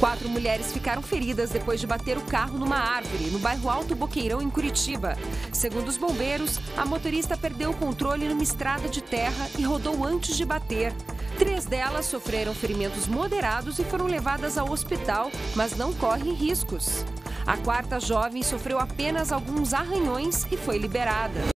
Quatro mulheres ficaram feridas depois de bater o carro numa árvore no bairro Alto Boqueirão, em Curitiba. Segundo os bombeiros, a motorista perdeu o controle numa estrada de terra e rodou antes de bater. Três delas sofreram ferimentos moderados e foram levadas ao hospital, mas não correm riscos. A quarta jovem sofreu apenas alguns arranhões e foi liberada.